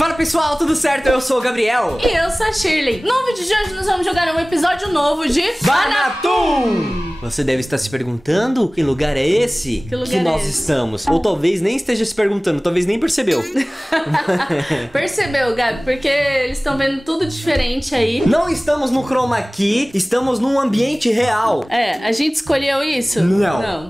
Fala pessoal, tudo certo? Eu sou o Gabriel. E eu sou a Shirley. No vídeo de hoje nós vamos jogar um episódio novo de Banatum! Você deve estar se perguntando que lugar é esse Que lugar é nós esse? estamos. Ou talvez nem esteja se perguntando, talvez nem percebeu. Percebeu, Gabi? Porque eles estão vendo tudo diferente aí. Não estamos no chroma key, estamos num ambiente real. É, a gente escolheu isso? Não.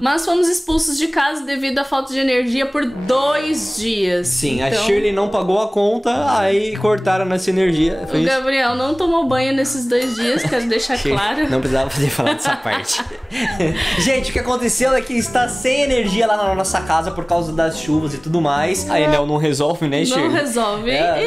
Mas fomos expulsos de casa devido à falta de energia por dois dias. Sim, a Então, Shirley não pagou a conta, aí cortaram nossa energia. Foi O isso? Gabriel não tomou banho nesses dois dias, quero deixar claro. Não precisava fazer falar dessa parte. Gente, o que aconteceu é que está sem energia lá na nossa casa por causa das chuvas e tudo mais. A Enel não resolve, né, Não Shirley? resolve. É.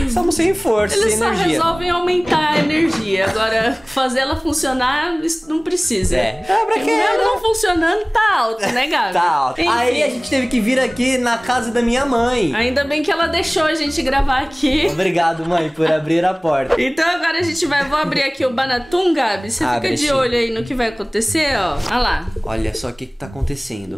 E- Estamos sem força, Eles sem só energia. resolvem aumentar a energia. Agora, fazer ela funcionar, isso não precisa. É. Ah, pra quê, Mesmo né? não funcionando, tá alto, né, Gabi? Tá alto. Enfim. Aí a gente teve que vir aqui na casa da minha mãe. Ainda bem que ela deixou a gente gravar aqui. Obrigado, mãe, por abrir a porta. Então agora a gente vai, vou abrir aqui o Banatum, Gabi. Você Abre, fica de olho aí no que vai acontecer, ó. Olha lá. Olha só o que, que tá acontecendo.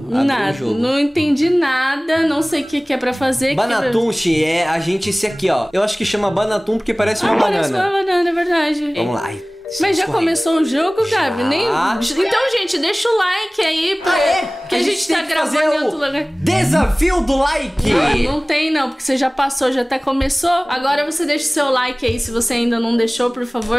Abre nada, jogo. não entendi nada, não sei o que, que é pra fazer. que Banatum, Xi, é a gente esse aqui, ó. Eu acho que chama Banatum porque parece Ah, uma parece banana. uma banana, é verdade. Vamos lá. Mas já escorrendo. começou o jogo, Gabi? Já. Nem... Então, gente, deixa o like aí, pra... Ah, é? que a, gente, tem tá que gravando fazer outro o lugar. Desafio do like! Não tem não, porque você já passou, já até começou. Agora você deixa o seu like aí, se você ainda não deixou, por favor,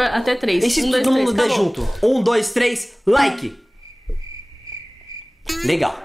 até três. Se um, dois, todo três, mundo acabou. junto? Um, dois, três, like! Legal.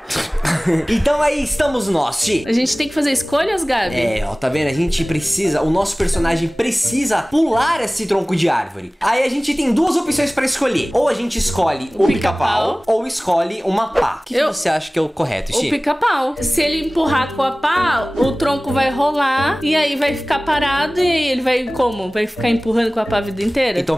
então aí estamos nós, Xi. A gente tem que fazer escolhas, Gabi? É, ó, tá vendo? A gente precisa, o nosso personagem precisa pular esse tronco de árvore. Aí a gente tem duas opções pra escolher. Ou a gente escolhe o pica-pau, pica-pau. ou escolhe uma pá. O que, que Eu- você acha que é o correto, O Xi? pica-pau. Se ele empurrar com a pá, o tronco vai rolar e aí vai ficar parado e ele vai como? Vai ficar empurrando com a pá a vida inteira? Então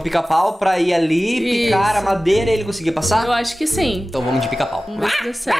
pica-pau pra ir ali, picar Isso. a madeira e ele conseguir passar? Eu acho que sim. Então vamos de pica-pau. Ver se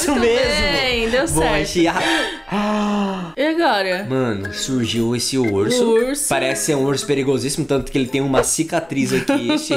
isso Muito mesmo! bem, deu Bom, certo. Xi, ah, E agora? Mano, surgiu esse urso. O urso. Parece ser um urso perigosíssimo, tanto que ele tem uma cicatriz aqui. Xi.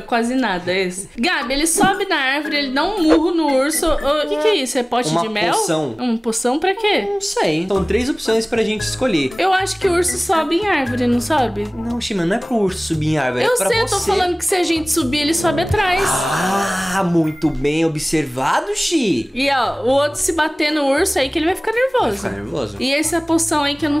Quase nada esse. Gabi, ele sobe na árvore, ele dá um murro no urso. O que, que é isso? É pote Uma de mel? poção. Uma poção pra quê? Não sei. São três opções pra gente escolher. Eu acho que o urso sobe em árvore, não sobe? Não, Shima, não é pro urso subir em árvore, Eu é sei, eu tô falando que se a gente subir, ele sobe atrás. Ah, muito bem observado, Xi. E ó, o outro se bater no urso aí que ele vai ficar nervoso. Fica nervoso. E essa poção aí que eu não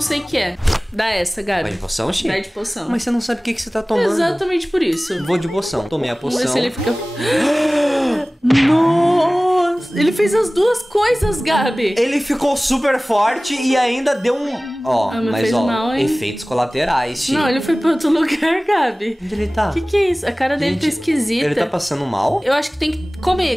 sei o que é. Dá essa, Vai de Gabi. poção, Xi? Dá de poção. Mas você não sabe o que, que você tá tomando. Exatamente por isso. Vou de poção. Tomei a Vamos poção. ver se ele fica. Nossa! Ele fez as duas coisas, Gabi. Ele ficou super forte e ainda deu um. Ó, Ah, mas ó, mal, efeitos colaterais, Xi. Não, ele foi pra outro lugar, Gabi. Onde ele tá? O que, que é isso? A cara dele tá Gente, esquisita. Ele tá passando mal? Eu acho que tem que comer,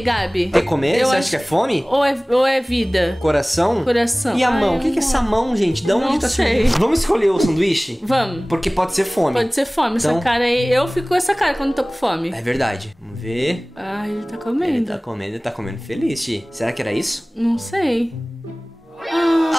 Gabi. Quer comer? Eu você acho- acha que é fome? Ou é, ou é vida? Coração? Coração. E a Ai, mão? O que, que é essa mão, gente? Da onde tá sei. surgindo? Vamos escolher o sanduíche? Vamos. Porque pode ser fome. Pode ser fome.Essa Então- cara aí. Eu fico com essa cara quando tô com fome. É verdade. Vamos ver. Ai, ele tá Ele comendo. tá comendo, ele tá comendo feliz, Xi. Será que era isso? Não sei.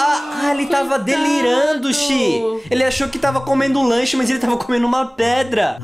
Ah, ah, ele tava coitado. delirando, Xi. Ele achou que tava comendo lanche, mas ele tava comendo uma pedra.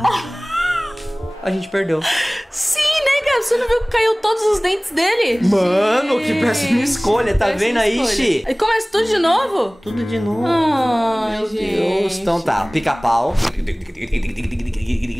A gente perdeu. Sim, né, Gabi? Você não viu que caiu todos os dentes dele? Mano, que péssima escolha, tá péssima vendo aí. Xi? E começa tudo de novo? Tudo de novo. Ai, Meu gente. Deus. Então tá, pica-pau.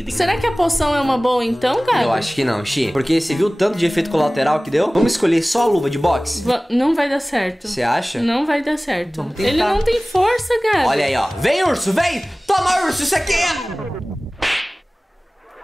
Será que a poção é uma boa então, Gabi? Eu acho que não, Xi. Porque você viu o tanto de efeito colateral que deu? Vamos escolher só a luva de boxe? Va- Não vai dar certo. Você acha? Não vai dar certo. Vamos tentar. Ele não tem força, Gabi. Olha aí, ó. Vem, urso, vem! Toma, urso, isso aqui!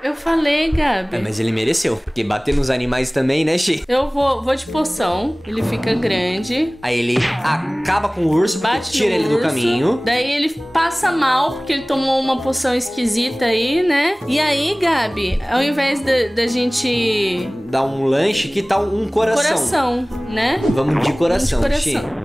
Eu falei, Gabi. É, mas ele mereceu. Porque bater nos animais também, né, Xi? Eu vou, vou de poção. Ele fica grande. Aí ele acaba com o urso, Bate tira ele do caminho. Daí ele passa mal, porque ele tomou uma poção esquisita aí, né? E aí, Gabi, ao invés da, gente. Dá um lanche, que tal um coração? Coração, né? Vamos de coração, Vamos de Xi.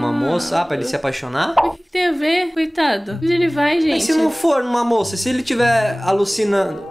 Coração. Uma moça, ah, pra ele se apaixonar? O que, que tem a ver, coitado? Onde ele vai, gente? Mas se não for uma moça, se ele tiver alucinando.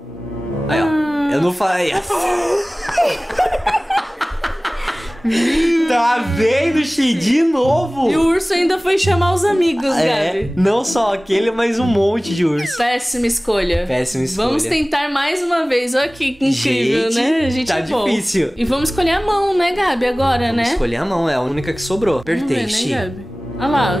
Aí, ó. Ah. Eu não falei. Tá vendo, Xi? De novo! E o urso ainda foi chamar os amigos, É, Gabi. não só aquele, mas um monte de urso. Péssima escolha. Péssima escolha. Vamos tentar mais uma vez. Olha que incrível, Gente, né? A gente tá é difícil. E vamos escolher a mão, né, Gabi, agora, né? Escolher a mão, é a única que sobrou. Vamos ver, Apertei, Xi. né, Gabi? Olha lá,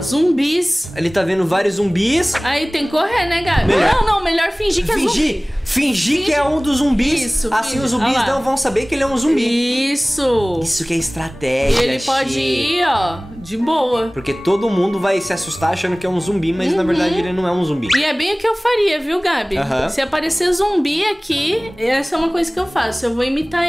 zumbis. Ele tá vendo vários zumbis. Aí tem que correr, né, Gabi? Melhor- Não, não, melhor fingir que é zumbi. Fingir, fingir que é um dos zumbis. Isso, assim finge. os zumbis lá. não vão saber que ele é um zumbi. Isso. Isso que é E estratégia. ele pode ir, ó, de boa. Porque todo mundo vai se assustar achando que é um zumbi, mas Uhum. na verdade ele não é um zumbi. E é bem o que eu faria, viu, Gabi? Aham. Se aparecer zumbi aqui, essa é uma coisa que eu faço. Eu vou imitar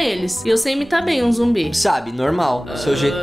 eles. E eu sei imitar bem um zumbi. Sabe, normal. Seu jeito.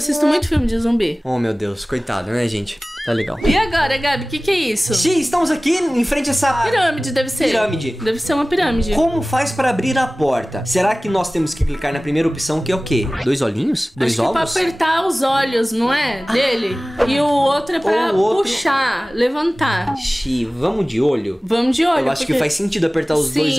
Assisto muito filme de zumbi. Oh meu Deus, coitado, né, gente? Tá legal. E agora, Gabi, o que, que é isso? Xi, estamos aqui em frente a essa Pirâmide, deve ser. Pirâmide. Deve ser uma pirâmide. Como faz para abrir a porta? Será que nós temos que clicar na primeira opção, que é o quê? Dois olhinhos? Dois Acho que é pra ovos? apertar os olhos, não é? Dele. E o outro é pra outro- puxar, levantar. Xi, vamos de olho? Vamos de olho. Eu acho que porque- faz sentido apertar os Sim, dois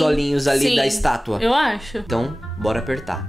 olhinhos ali sim. da estátua. Eu acho. Então, bora apertar.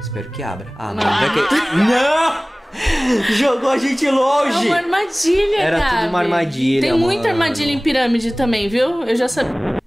Espero que abra. Ah, não. Ah. Que... Não! Jogou a gente É longe! uma armadilha, Era Gabi. tudo uma armadilha, Tem muita mano. armadilha em pirâmide também, viu? Eu já sabia.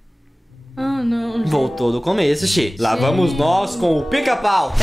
Ah, não. Voltou do começo, Xi. Lá vamos nós com o pica-pau.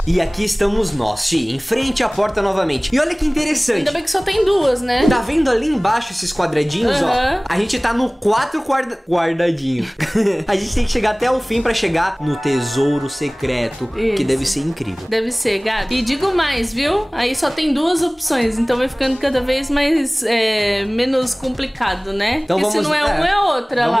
E aqui estamos nós, Xi, em frente à porta novamente. E olha que interessante. Ainda bem que só tem duas, né? Tá vendo ali embaixo esses quadradinhos, ó? Aham. A gente tá no quatro guarda... guardadinho. a gente tem que chegar até o fim pra chegar no tesouro secreto, que Isso. deve ser incrível. Deve ser, Gabi. E digo mais, viu? Aí só tem duas opções, então vai ficando cada vez mais é, menos complicado, né? Então Porque vamos se não é uma, é outra Vamos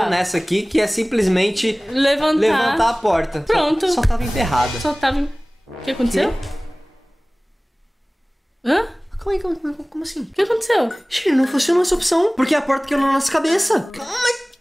lá. nessa aqui, que é simplesmente Levantar. levantar a porta. Só- Pronto. Só, tava emperrada. Só tava. O que aconteceu? Hã? Calma aí, calma, calma, como assim? O que aconteceu? Xi, não funcionou essa opção, porque a porta caiu na nossa cabeça.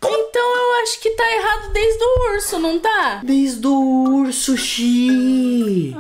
Então eu acho que tá errado desde o urso, não tá? Desde o urso, Xi.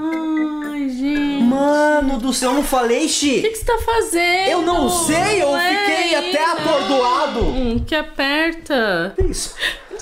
Ai, gente. Mano do céu, eu não falei, O Xi. que, que você tá fazendo? Eu não sei, eu Não é fiquei até isso. atordoado. Hum, que aperta. Que isso?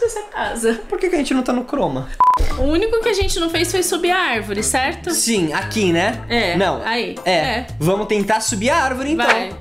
É casa. Por que, que a gente não tá no croma? O único que a gente não fez foi subir a árvore, certo? Sim, aqui, né? É, Não. aí, É. é. Vamos tentar subir a árvore, então. Vai.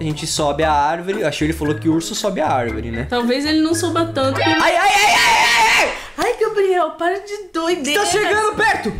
A gente sobe a árvore. Acho que ele falou que o urso sobe a árvore, né? Talvez ele não suba tanto ai, ai, ai, ai, ai! Ai, Gabriel, para de doideira. Tá chegando perto!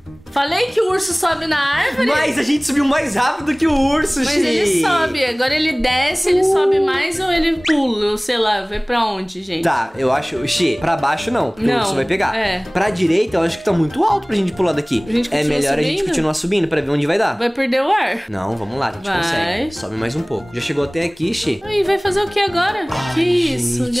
Falei que o urso sobe na árvore. Mas a gente subiu mais rápido que o urso, Mas ele sobe, agora ele desce, ele sobe mais ou ele pula, ou sei lá, vai pra onde, gente? Tá, eu acho, Xi, pra baixo não, porque o Não, urso vai pegar. é. Pra direita, eu acho que tá muito alto pra gente pular daqui. A gente é melhor a gente subindo? continuar subindo pra ver onde vai dar. Vai perder o ar. Não, vamos lá, a gente Vai. consegue. Sobe mais um pouco. Já chegou até aqui, Xi. Aí, vai fazer o que agora? que isso, gente.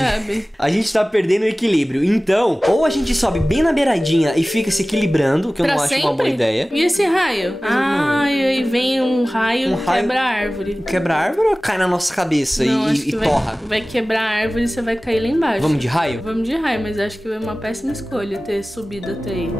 Gabi? A gente tá perdendo o equilíbrio. Então, ou a gente sobe bem na beiradinha e fica se equilibrando, que eu pra não sempre? acho uma boa ideia. E esse raio? Ai, aí vem um raio Um e raio- quebra a árvore. Quebra a árvore ou cai na nossa cabeça Não, e, e vai, torra? vai quebrar a árvore e você vai cair lá embaixo. Vamos de raio? Vamos de raio, mas acho que foi uma péssima escolha ter subido até aí.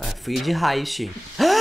Ah, fui de raio, Xi.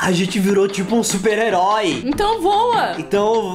A gente virou tipo um super-herói. Então voa! Então,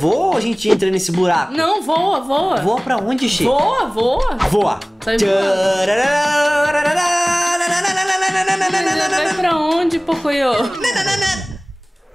vou ou a gente entra nesse buraco? Não, voa, voa! Voa pra onde, Xi? Voa, voa! Voa. Sai Vai pra onde, Pocoyo?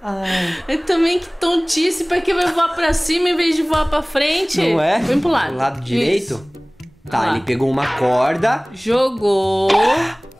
Ai, É também que tontice, pra que vai voar pra cima em vez de voar pra frente? não é? Vem pro lado. Pro lado direito? Isso. Tá, Lá. ele pegou uma corda. Jogou.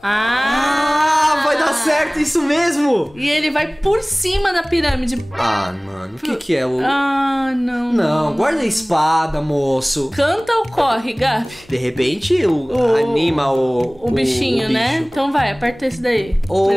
Ah! Ah, vai dar certo isso mesmo! E ele vai por cima da pirâmide. Ah, mano, o que que é o... Ah, não. Não, guarda a espada, moço. Canta ou corre, Gabi? De repente, o, O- anima o... O bichinho, né? bicho. Então vai, aperta esse daí. Oh,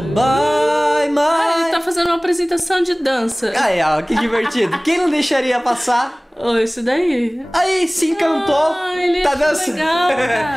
bye, my... Ah, ele tá fazendo uma apresentação de dança. Aí, ó, que divertido. Quem não deixaria passar? Oh, esse daí. Aí, se encantou. Ah, ele tá é dançando. legal,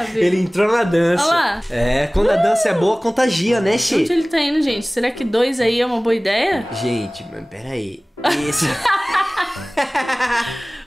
ele entrou na dança. Olha lá. É, quando a dança é boa, contagia, né, Onde Xi? ele tá indo, gente? Será que dois aí é uma boa ideia? Gente, mas peraí. Esse...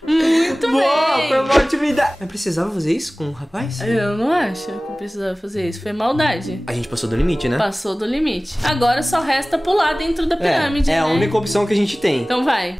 Muito Boa, bem. foi uma ótima ideia. Mas precisava fazer isso com o rapaz? Eu não acho que precisava fazer isso. Foi maldade. A gente passou do limite, né? Passou do limite. Agora só resta pular dentro da pirâmide, é, é né? a única opção que a gente tem. Então vai.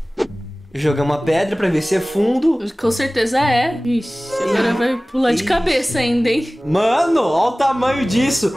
Jogar uma pedra pra ver se é fundo. Com certeza é. Ixi, agora vai pular de Ixi. cabeça ainda, hein? Mano, olha o tamanho disso.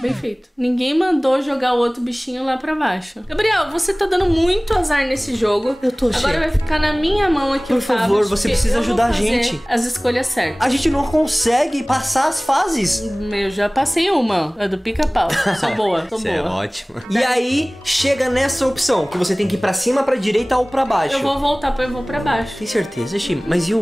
Bem feito. Ninguém mandou jogar o outro bichinho lá pra baixo. Gabriel, você tá dando muito azar nesse jogo. Eu tô Agora cheio. vai ficar na minha mão aqui Por o tablet, favor, você precisa ajudar a fazer gente. As escolhas certas. A gente não consegue passar as fases. Eu já passei uma, a do pica-pau. Sou boa, sou Isso é boa. ótimo. E aí, chega nessa opção, que você tem que ir pra cima, pra direita ou pra baixo. Eu vou voltar pra eu vou pra baixo. Tem certeza, Xi? Mas e o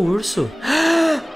urso?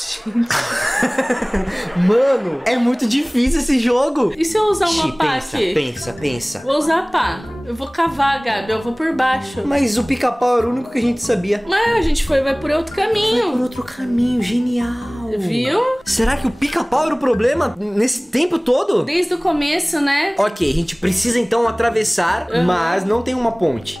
Mano, é muito difícil esse jogo. E se eu usar uma Xi, pá pensa, aqui? pensa, pensa. Vou usar a pá. Eu vou cavar, Gabi. Eu vou por baixo. Mas o pica-pau era o único que a gente sabia. Mas a gente foi, vai por outro Por caminho. outro caminho, genial. Viu? Será que o pica-pau era o problema nesse tempo todo? Desde o começo, né? Ok, a gente precisa então atravessar, Uhum. mas não tem uma ponte.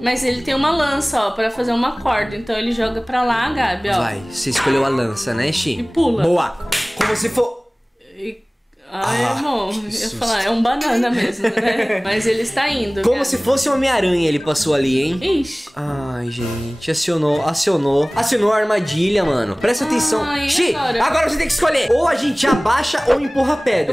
Mas ele tem uma lança, ó, pra fazer uma corda. Então ele joga pra lá, Gabi, ó. Vai, você escolheu a lança, né, E Xi? pula. Boa. Como se for. E... Ai, Ah, irmão, que eu ia falar, é um banana mesmo, né? Mas ele está indo. Como Gabi. se fosse um Homem-Aranha ele passou ali, hein? Ixi. Ai, gente, acionou, acionou, acionou a armadilha, mano. Presta atenção. Ai, Xi, agora? agora você tem que escolher. Ou a gente abaixa ou empurra a Eu pedra.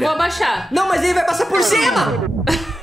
vou abaixar. Não, mas ele vai passar por cima.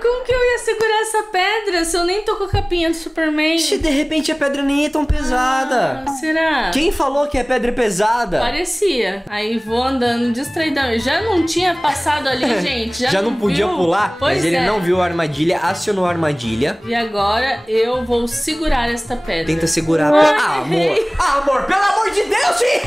Como que eu ia segurar essa pedra se eu nem tô com a capinha do Superman? Xi, de repente a pedra nem é tão pesada. Ah, será? Quem falou que a pedra é pesada? Parecia. Aí vou andando distraidão. Já não tinha passado ali, gente. Já, Já não podia viu? pular, Pois mas ele é. não viu a armadilha, acionou a armadilha. E agora eu vou segurar esta pedra. Tenta segurar a pedra. Ah, amor. Ah, amor, pelo amor de Deus, Xi!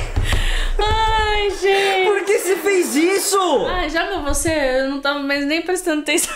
Ai, gente. Por que você fez isso? Já que você, eu não tava mais nem prestando atenção.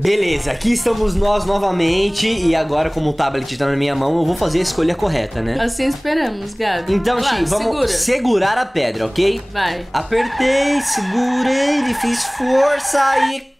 Beleza, aqui estamos nós novamente. E agora, como o tablet tá na minha mão, eu vou fazer a escolha correta, né? Assim esperamos, Gabi. Então, Xi, vamos segura. segurar a pedra, ok? Vai. Apertei, segurei, ele fiz força e.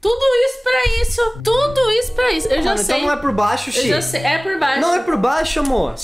Tudo isso pra isso. Tudo isso pra isso. Eu já Mano, sei. então não é por baixo, Eu Xi. já sei. É por baixo. Não é por baixo, amor.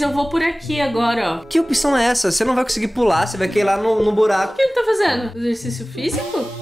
Eu vou por aqui agora, ó. Que opção é essa? Você não vai conseguir pular, você vai cair lá no, no buraco. O que ele tá fazendo? Exercício físico?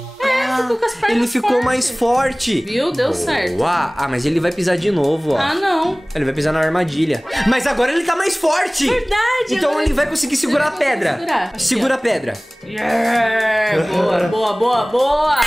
As pernas Ele ficou fortes. mais forte. Viu? Deu certo. Boa. Ah, mas ele vai pisar de novo, ó. Ah, não. Ele vai pisar na armadilha. Mas agora ele tá mais forte! Verdade. Então ele vai conseguir segurar a pedra. segurar. Segura a pedra. Yeah, boa, boa, boa, boa.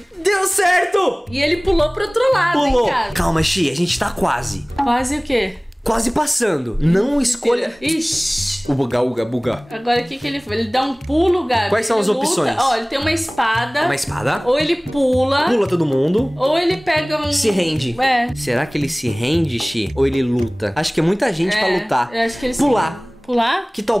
Deu certo! E ele pulou pro outro lado, Pulou. Calma, Xi, a gente tá quase. Quase o quê? Quase passando. Não escolha. Ixi. O buga, uga, buga. Agora o que que ele faz? Ele dá um pulo, Gabi. Quais são Ele as luta. opções? Ó, ele tem uma espada. Uma espada. Ou ele pula. Pula todo mundo. Ou ele pega um... Se rende. É. Será que ele se rende, Xi? Ou ele luta? Acho que é muita gente pra É, lutar. Eu acho que ele se- Pular. Pular? Que tal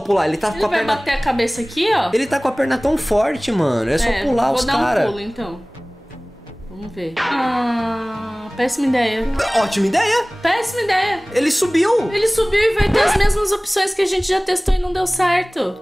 pular? Ele tá Ele com a vai perna. bater a cabeça aqui, ó. Ele tá com a perna tão forte, mano. É só pular vou os dar um caras. pulo, então. Vamos ver. Ah, péssima ideia. Ótima ideia! Péssima ideia. Ele subiu! Ele subiu e vai ter as mesmas opções que a gente já testou e não deu certo.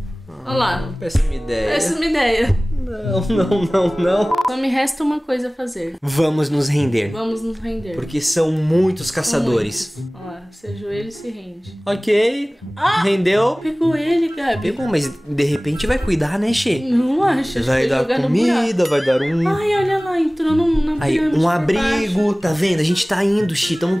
Olha lá. Péssima ideia. Péssima ideia. Não, não, não, não. Só me resta uma coisa a fazer. Vamos nos render. Vamos nos render. Porque são muitos caçadores. Muitos. Olha lá, se ajoelha e se rende. Ok. Ah! Rendeu. Pegou ele, Gabi. Pegou, mas de repente vai cuidar, né, Xê? Não acho. Vai dar comida, vai dar um. Ai, olha lá, entrou num, na Aí, um abrigo, tá vendo? A gente tá indo, Xi, tamo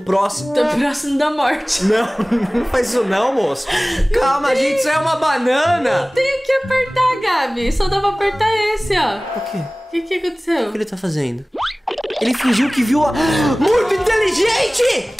próximo. baixo. Tá próximo da morte. Não, não faz isso não, moço. Calma, gente, isso é uma banana. Tenho que apertar, Só dá pra apertar esse, ó. O quê? O que, que aconteceu? O que ele tá fazendo? Ele fingiu que viu a... Muito inteligente!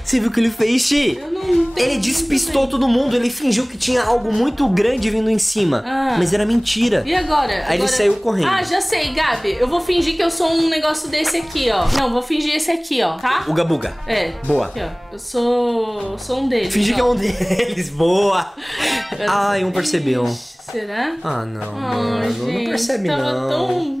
Você viu o que ele fez, Xi? Eu não Ele despistou todo mundo, ele fingiu que tinha algo muito grande vindo em cima. Ah. Mas era mentira. E agora? Aí ele Agora- saiu correndo. Ah, já sei, Gabi. Eu vou fingir que eu sou um negócio desse aqui, ó. Não, vou fingir esse aqui, ó, tá? Uga buga. É. Boa. Aqui, ó. Eu sou. sou um deles. Fingir que é um deles. Boa. Ai, um percebeu. Será? Ah, não, Ai, mano. gente, não percebe, tava não. tão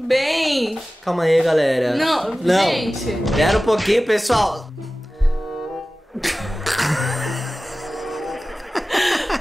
bem. Calma aí, galera. Não, não. gente. Espera um pouquinho, pessoal.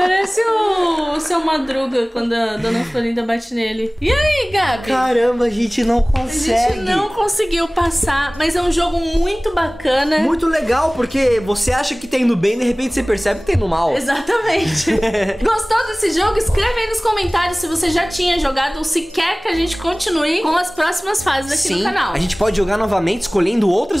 Parece o, o seu Madruga quando a dona Florinda bate nele. E aí, Gabi? Caramba, a gente não A consegue. gente não conseguiu passar, mas é um jogo muito bacana. Muito legal, porque você acha que tem no bem, de repente você percebe que tem no mal. Exatamente. Gostou desse jogo? Escreve aí nos comentários se você já tinha jogado ou se quer que a gente continue com as próximas fases aqui Sim, no canal. a gente pode jogar novamente escolhendo outras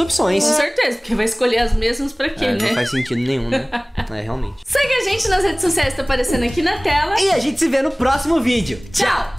opções. Com certeza, porque vai escolher as mesmas pra quê, É, né? Não faz sentido nenhum, né? É, realmente. Segue a gente nas redes sociais, tá aparecendo aqui na tela. E a gente se vê no próximo vídeo. Tchau!